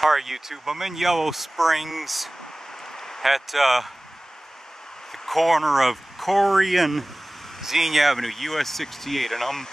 Alright YouTube, I'm in Yellow Springs at uh, the corner of Corry and Xenia Avenue, US 68, and I'm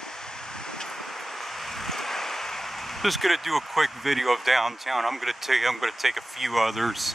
just gonna do a quick video of downtown. I'm gonna take I'm gonna take a few others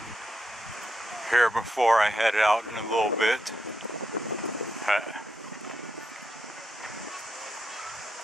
here before I head out in a little bit.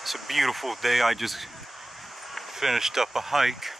It's a beautiful day. I just finished up a hike.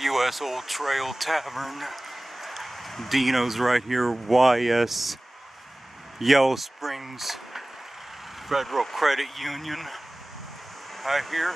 Ye Olde Trail Tavern. Dino's right here. YS Yellow Springs Federal Credit Union right here.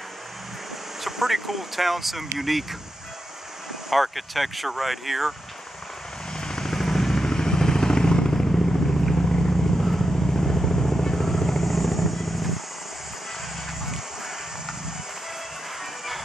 It's a pretty cool town, some unique architecture right here.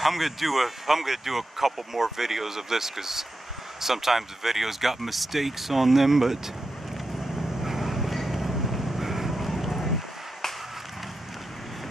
I'm gonna do a I'm gonna do a couple more videos of this because sometimes the videos got mistakes on them but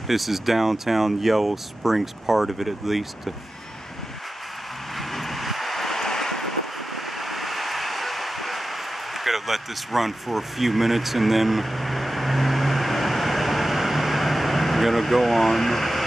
this is downtown Yellow Springs part of it at least. Gotta let this run for a few minutes and then I'm gonna go on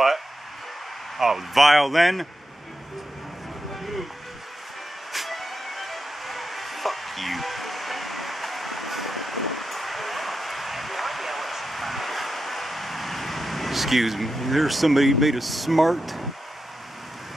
What? Oh, violin? Fuck you. Excuse me, there's somebody made a smart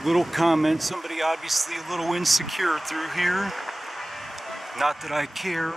little comment. Somebody obviously a little insecure through here. Not that I care.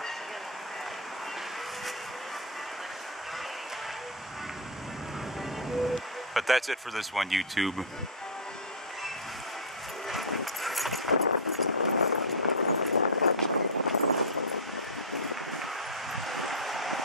But that's it for this one, YouTube.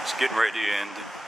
It's getting ready to end.